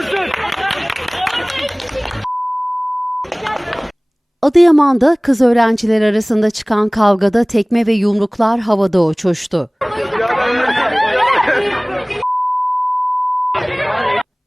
olsun. Adıyaman'da kız öğrenciler arasında çıkan kavgada tekme ve yumruklar havada uçuştu.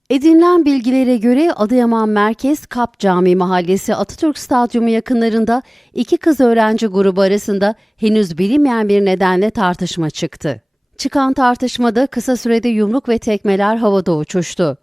Edinilen bilgilere göre Adıyaman Merkez Kap Camii Mahallesi Atatürk Stadyumu yakınlarında iki kız öğrenci grubu arasında henüz bilinmeyen bir nedenle tartışma çıktı. Çıkan tartışmada kısa sürede yumruk ve tekmeler havada uçuştu.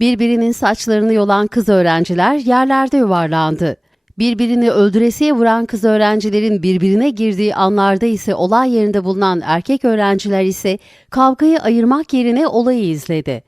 Birbirinin saçlarını yolan kız öğrenciler yerlerde yuvarlandı. Birbirini öldüresiye vuran kız öğrencilerin birbirine girdiği anlarda ise olay yerinde bulunan erkek öğrenciler ise kavgayı ayırmak yerine olayı izledi.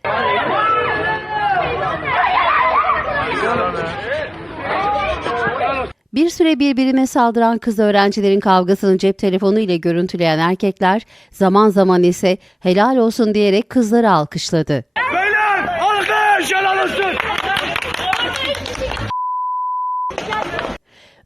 Bir süre birbirine saldıran kız öğrencilerin kavgasını cep telefonu ile görüntüleyen erkekler zaman zaman ise helal olsun diyerek kızları alkışladı. Beyler alkış helal olsun.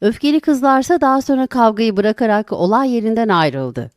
Öfkeli kızlarsa daha sonra kavgayı bırakarak olay yerinden ayrıldı.